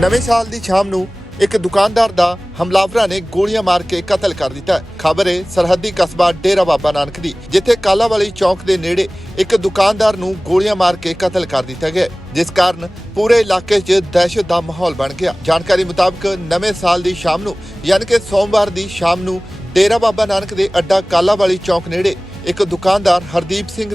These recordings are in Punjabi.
ਨਵੇਂ ਸਾਲ ਦੀ ਸ਼ਾਮ ਨੂੰ ਇੱਕ ਦੁਕਾਨਦਾਰ ਦਾ ਹਮਲਾਵਰਾਂ ਨੇ ਗੋਲੀਆਂ ਮਾਰ ਕੇ ਕਤਲ ਕਰ ਦਿੱਤਾ। ਖਬਰ ਹੈ ਸਰਹੱਦੀ ਕਸਬਾ ਡੇਰਾ ਬਾਬਾ ਨਾਨਕ ਦੀ, ਜਿੱਥੇ ਕਾਲਾਵਾਲੀ ਚੌਂਕ ਦੇ ਨੇੜੇ ਇੱਕ ਦੁਕਾਨਦਾਰ ਨੂੰ ਗੋਲੀਆਂ ਮਾਰ ਕੇ ਕਤਲ ਕਰ ਦਿੱਤਾ ਗਿਆ ਜਿਸ ਕਾਰਨ ਪੂਰੇ ਇਲਾਕੇ 'ਚ ਦਹਿਸ਼ਤ ਦਾ ਮਾਹੌਲ ਬਣ ਗਿਆ। ਜਾਣਕਾਰੀ ਮੁਤਾਬਕ ਨਵੇਂ ਸਾਲ ਦੀ ਸ਼ਾਮ ਨੂੰ, ਯਾਨੀ ਕਿ ਸੋਮਵਾਰ ਦੀ ਸ਼ਾਮ ਨੂੰ ਡੇਰਾ ਬਾਬਾ ਨਾਨਕ ਦੇ ਅੱਡਾ ਕਾਲਾਵਾਲੀ ਚੌਂਕ ਨੇੜੇ ਇੱਕ ਦੁਕਾਨਦਾਰ ਹਰਦੀਪ ਸਿੰਘ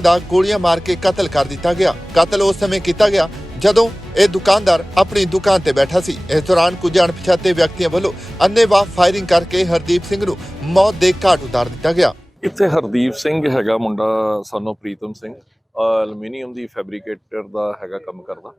ਦਾ ਗੋਲੀਆਂ ਮਾਰ ਕੇ ਕਤਲ ਕਰ ਦਿੱਤਾ ਗਿਆ। ਕਤਲ ਉਸ ਸਮੇਂ ਕੀਤਾ ਗਿਆ ਜਦੋਂ ਇਹ ਦੁਕਾਨਦਾਰ ਆਪਣੀ ਦੁਕਾਨ ਤੇ ਬੈਠਾ ਸੀ, ਇਸ ਦੌਰਾਨ ਕੁਝ ਅਣਪਛਾਤੇ ਵਿਅਕਤੀਆਂ ਵੱਲੋਂ ਅੰਨ੍ਹੇਵਾਹ ਫਾਇਰਿੰਗ ਕਰਕੇ ਹਰਦੀਪ ਸਿੰਘ ਨੂੰ ਮੌਤ ਦੇ ਘਾਟ ਉਤਾਰ ਦਿੱਤਾ ਗਿਆ। ਇੱਥੇ ਹਰਦੀਪ ਸਿੰਘ ਹੈਗਾ, ਮੁੰਡਾ ਸਾਨੂੰ ਪ੍ਰੀਤਮ ਸਿੰਘ ਐਲੂਮੀਨੀਅਮ ਦੀ ਫੈਬਰੀਕੇਟਰ ਦਾ ਹੈਗਾ ਕੰਮ ਕਰਦਾ।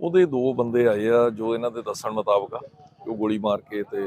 ਉਹਦੇ ਦੋ ਬੰਦੇ ਆਏ ਆ, ਜੋ ਇਹਨਾਂ ਦੇ ਦੱਸਣ ਮੁਤਾਬਕ ਆ, ਉਹ ਗੋਲੀ ਮਾਰ ਕੇ ਤੇ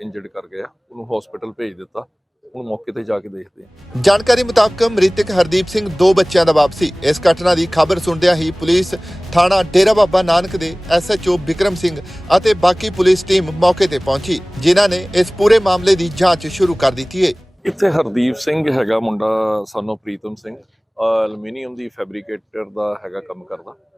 ਇੰਜਰਡ ਕਰ ਗਿਆ ਉਹਨੂੰ ਹਸਪੀਟਲ ਭੇਜ ਦਿੱਤਾ। ਹੁਣ ਮੌਕੇ ਤੇ ਜਾ ਕੇ ਦੇਖਦੇ ਆ ਜਾਣਕਾਰੀ ਮੁਤਾਬਕ ਮ੍ਰਿਤਕ ਹਰਦੀਪ ਸਿੰਘ ਦੋ ਬੱਚਿਆਂ ਦਾ ਬਾਪ ਸੀ ਇਸ ਘਟਨਾ ਦੀ ਖਬਰ ਸੁਣਦਿਆਂ ਹੀ ਪੁਲਿਸ ਥਾਣਾ ਡੇਰਾ ਬਾਬਾ ਨਾਨਕ ਦੇ ਐਸਐਚਓ ਵਿਕਰਮ ਸਿੰਘ ਅਤੇ ਬਾਕੀ ਪੁਲਿਸ ਟੀਮ ਮੌਕੇ ਤੇ ਪਹੁੰਚੀ ਜਿਨ੍ਹਾਂ ਨੇ ਇਸ ਪੂਰੇ ਮਾਮਲੇ ਦੀ ਜਾਂਚ ਸ਼ੁਰੂ ਕਰ ਦਿੱਤੀ ਹੈ ਇੱਥੇ ਹਰਦੀਪ ਸਿੰਘ ਹੈਗਾ ਮੁੰਡਾ ਸਾਨੂੰ ਪ੍ਰੀਤਮ ਸਿੰਘ ਐਲੂਮੀਨੀਅਮ ਦੀ ਫੈਬਰੀਕੇਟਰ ਦਾ ਹੈਗਾ ਕੰਮ ਕਰਦਾ।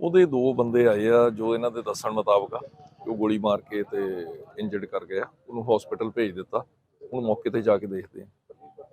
ਉਹਦੇ ਦੋ ਬੰਦੇ ਆਏ ਆ ਜੋ ਇਹਨਾਂ ਦੇ ਦੱਸਣ ਮੁਤਾਬਕ ਉਹ ਗੋਲੀ ਮਾਰ ਕੇ ਤੇ ਇੰਜਰਡ ਕਰ ਗਿਆ ਉਹਨੂੰ ਹਸਪੀਟਲ ਭੇਜ ਦਿੱਤਾ। ਹੁਣ ਮੌਕੇ ਤੇ ਜਾ ਕੇ ਦੇਖਦੇ ਆ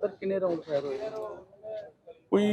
ਸਰ ਕਿੰਨੇ ਰਾਉਂਡ ਫਾਇਰ ਹੋਏ? ਕੋਈ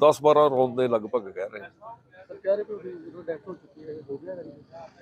10-12 ਰੌਂਦ ਦੇ ਲਗਭਗ ਕਹਿ ਰਹੇ। ਸਰ ਕਹਿ ਰਹੇ ਕਿ ਜਦੋਂ ਡੈਥ ਹੋ ਚੁੱਕੀ ਹੈ ਹੋ ਗਿਆ ਹੈ।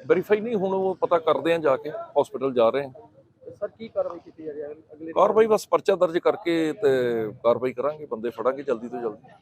ਵੈਰੀਫਾਈ ਨਹੀਂ ਹੁਣ ਉਹ ਪਤਾ ਕਰਦੇ ਆ ਜਾ ਕੇ ਹਸਪੀਟਲ ਜਾ ਰਹੇ ਆ ਸਰ ਕੀ ਕਾਰਵਾਈ ਕੀਤੀ ਜਾ ਰਹੀ ਹੈ? ਅਗਲੇ ਕਾਰਵਾਈ ਬਸ ਪਰਚਾ ਦਰਜ ਕਰਕੇ ਤੇ ਕਾਰਵਾਈ ਕਰਾਂਗੇ ਬੰਦੇ ਫੜਾਂਗੇ ਜਲਦੀ ਤੋਂ ਜਲਦੀ।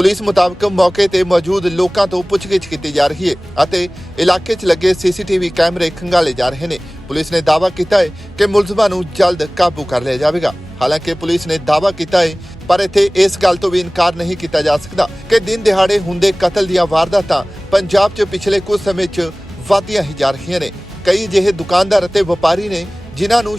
ਪੁਲਿਸ ਮੁਤਾਬਕ ਮੌਕੇ ਤੇ ਮੌਜੂਦ ਲੋਕਾਂ ਤੋਂ ਪੁੱਛਗਿੱਛ ਕੀਤੀ ਜਾ ਰਹੀ ਹੈ ਅਤੇ ਇਲਾਕੇ 'ਚ ਲੱਗੇ ਸੀਸੀਟੀਵੀ ਕੈਮਰੇ ਖੰਗਾਲੇ ਜਾ ਰਹੇ ਨੇ। ਪੁਲਿਸ ਨੇ ਦਾਅਵਾ ਕੀਤਾ ਹੈ ਕਿ ਮੁਲਜ਼ਮਾਂ ਨੂੰ ਜਲਦ ਕਾਬੂ ਕਰ ਲਿਆ ਜਾਵੇਗਾ। ਹਾਲਾਂਕਿ ਪੁਲਿਸ ਨੇ ਦਾਅਵਾ ਕੀਤਾ ਹੈ, ਪਰ ਇੱਥੇ ਇਸ ਗੱਲ ਤੋਂ ਵੀ ਇਨਕਾਰ ਨਹੀਂ ਕੀਤਾ ਜਾ ਸਕਦਾ ਕਿ ਦਿਨ ਦਿਹਾੜੇ ਹੁੰਦੇ ਕਤਲ ਦੀਆਂ ਵਾਰਦਾਤਾਂ ਪੰਜਾਬ 'ਚ ਪਿਛਲੇ ਕੁਝ ਸਮੇਂ 'ਚ ਵਾਧੀਆਂ ਹੀ ਜਾ ਰਹੀਆਂ ਨੇ। ਕਈ ਜਿਹੇ ਦੁਕਾਨਦਾਰ ਅਤੇ ਵਪਾਰੀ ਨੇ ਜਿਨ੍ਹਾਂ ਨੂੰ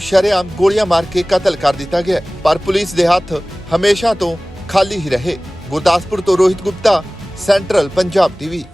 ਸ਼ਰੇਆਮ ਗੋਲੀਆਂ ਮਾਰ ਕੇ ਕਤਲ ਕਰ ਦਿੱਤਾ ਗਿਆ ਪਰ ਪੁਲਿਸ ਦੇ ਹੱਥ ਹਮੇਸ਼ਾ ਤੋਂ ਖਾਲੀ ਹੀ ਰਹੇ। ਗੁਰਦਾਸਪੁਰ ਤੋਂ ਰੋਹਿਤ ਗੁਪਤਾ ਸੈਂਟਰਲ ਪੰਜਾਬ ਟੀਵੀ।